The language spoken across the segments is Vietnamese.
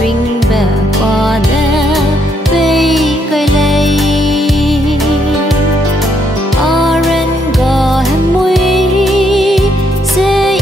ring bell on bay cây lây oren go hem mui se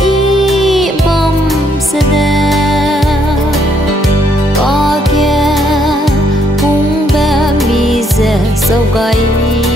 bom se da có kia cũng ba mi se gai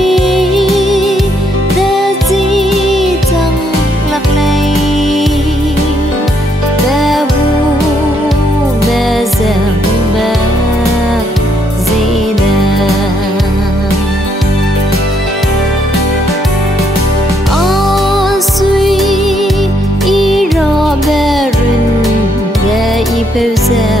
bây giờ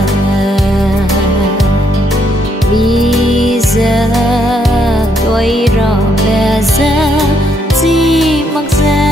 bây giờ tôi rõ về giờ gì mặc ra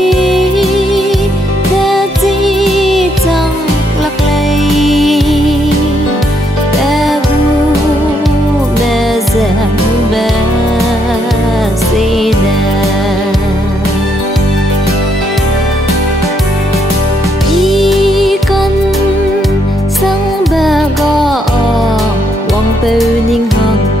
từ ninh hồng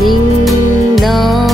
ninh đó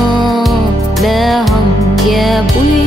bé hồng ghé bụi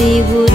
你不